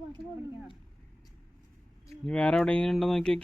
കുറച്ച് പഠിക്കണം ഇനി വേറെ എവിടെയെങ്കിലും ഉണ്ടോ നോക്കി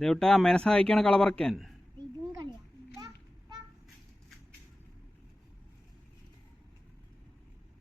ദേവട്ടാ അമ്മേനെ സഹായിക്കാണ് കള പറക്കാൻ.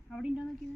അവിടെ ഉണ്ടോ നോക്കി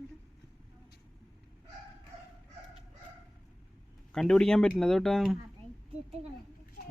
കണ്ടുപിടിക്കാൻ പറ്റില്ല. അതോട്ടാ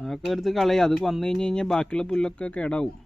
അതൊക്കെ എടുത്ത് കളയാം. അത് വന്നു കഴിഞ്ഞ് കഴിഞ്ഞാൽ ബാക്കിയുള്ള പുല്ലൊക്കെ കേടാവും.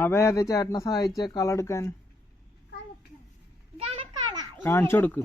ആവേ അതെ ചേട്ടനെ സഹായിച്ച കള. എടുക്കാൻ കാണിച്ചു കൊടുക്ക്.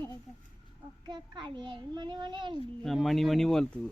മണിമണി പോലത്തത്.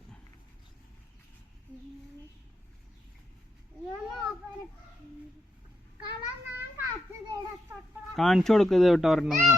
കാണിച്ചു കൊടുക്കുക കേട്ടോ ഒരെണ്ണം. മണി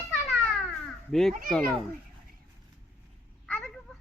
ദേ കള അതൊക്കെ ഇപ്പൊ-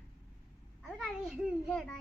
അത് കളിയല്ലേടാ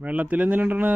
വെള്ളത്തിൽ എന്തിനുണ്ടാണ്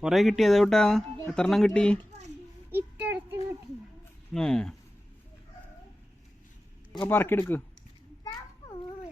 കൊറേ കിട്ടിയ ദേവട്ടാ? എത്ര എണ്ണം കിട്ടി? കിട്ടി ഏ. ഒക്കെ ഇതാ പൂവ്.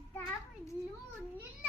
ഇതാ ഇതിൽ മുന്നില്ല.